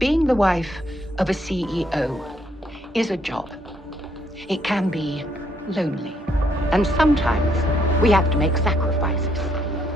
Being the wife of a CEO is a job. It can be lonely. And sometimes we have to make sacrifices.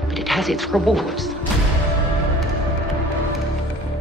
But it has its rewards.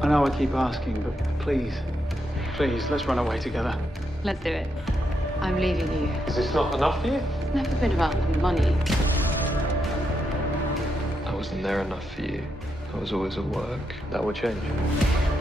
I know I keep asking, but please, please, let's run away together. Let's do it. I'm leaving you. Is this not enough for you? It's never been about the money. I wasn't there enough for you. I was always at work. That will change.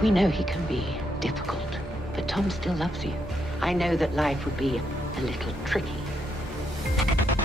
We know he can be difficult, but Tom still loves you. I know that life would be a little tricky.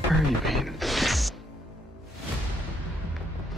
Where have you been?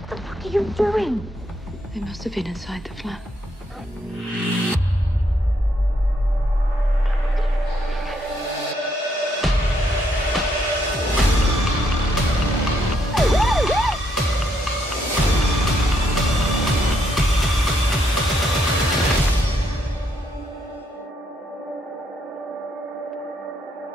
What the fuck are you doing? They must have been inside the flat.